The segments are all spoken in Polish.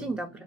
Dzień dobry.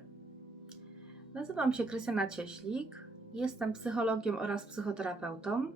Nazywam się Krystiana Cieślik. Jestem psychologiem oraz psychoterapeutą.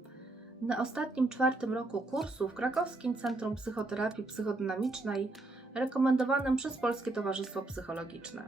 Na ostatnim czwartym roku kursu w Krakowskim Centrum Psychoterapii Psychodynamicznej rekomendowanym przez Polskie Towarzystwo Psychologiczne.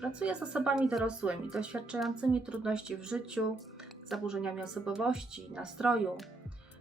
Pracuję z osobami dorosłymi doświadczającymi trudności w życiu, zaburzeniami osobowości, nastroju,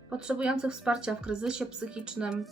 potrzebujących wsparcia w kryzysie psychicznym,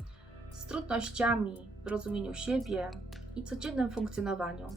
z trudnościami w rozumieniu siebie i codziennym funkcjonowaniu.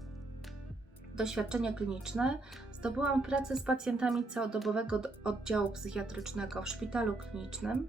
Doświadczenie kliniczne zdobyłam w pracy z pacjentami całodobowego oddziału psychiatrycznego w szpitalu klinicznym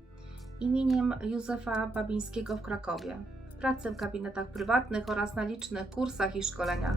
imieniem Józefa Babińskiego w Krakowie, w pracy w gabinetach prywatnych oraz na licznych kursach i szkoleniach.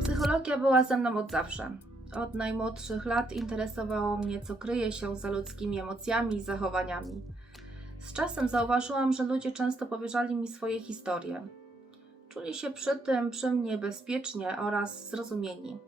Psychologia była ze mną od zawsze. Od najmłodszych lat interesowało mnie, co kryje się za ludzkimi emocjami i zachowaniami. Z czasem zauważyłam, że ludzie często powierzali mi swoje historie. Czuli się przy tym przy mnie bezpiecznie oraz zrozumieni.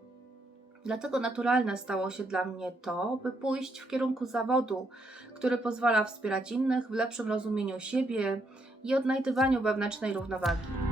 Dlatego naturalne stało się dla mnie to, by pójść w kierunku zawodu, który pozwala wspierać innych w lepszym rozumieniu siebie i odnajdywaniu wewnętrznej równowagi.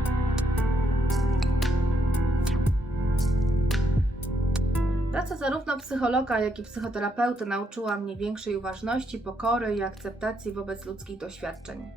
Praca zarówno psychologa, jak i psychoterapeuty nauczyła mnie większej uważności, pokory i akceptacji wobec ludzkich doświadczeń.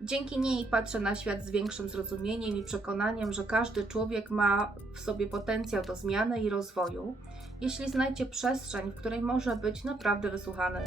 Dzięki niej patrzę na świat z większym zrozumieniem i przekonaniem, że każdy człowiek ma w sobie potencjał do zmiany i rozwoju, jeśli znajdzie przestrzeń, w której może być naprawdę wysłuchany.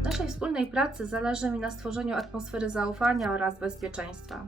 W naszej wspólnej pracy zależy mi na stworzeniu atmosfery zaufania oraz bezpieczeństwa.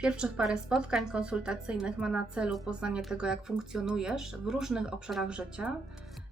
Pierwszych parę spotkań konsultacyjnych ma na celu poznanie tego, jak funkcjonujesz w różnych obszarach życia,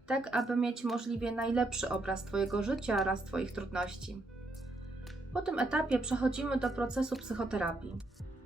tak aby mieć możliwie najlepszy obraz Twojego życia oraz Twoich trudności. Po tym etapie przechodzimy do procesu psychoterapii.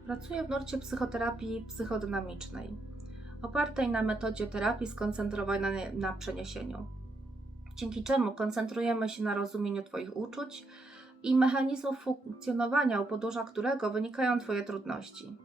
Pracuję w nurcie psychoterapii psychodynamicznej, opartej na metodzie terapii skoncentrowanej na przeniesieniu, dzięki czemu koncentrujemy się na rozumieniu Twoich uczuć, i mechanizmów funkcjonowania, u podłoża którego wynikają Twoje trudności.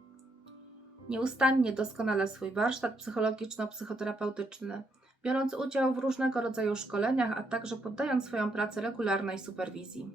Nieustannie doskonale swój warsztat psychologiczno-psychoterapeutyczny, biorąc udział w różnego rodzaju szkoleniach, a także poddając swoją pracę regularnej superwizji.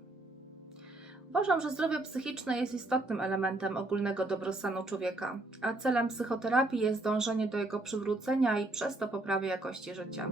Uważam, że zdrowie psychiczne jest istotnym elementem ogólnego dobrostanu człowieka, a celem psychoterapii jest dążenie do jego przywrócenia i przez to poprawy jakości życia.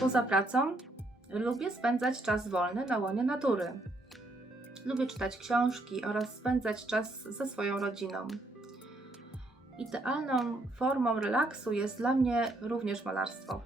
Poza pracą lubię spędzać czas wolny na łonie natury. Lubię czytać książki oraz spędzać czas ze swoją rodziną. Idealną formą relaksu jest dla mnie również malarstwo.